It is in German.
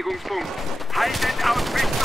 Betätigungspunkt. Haltet Ausblick!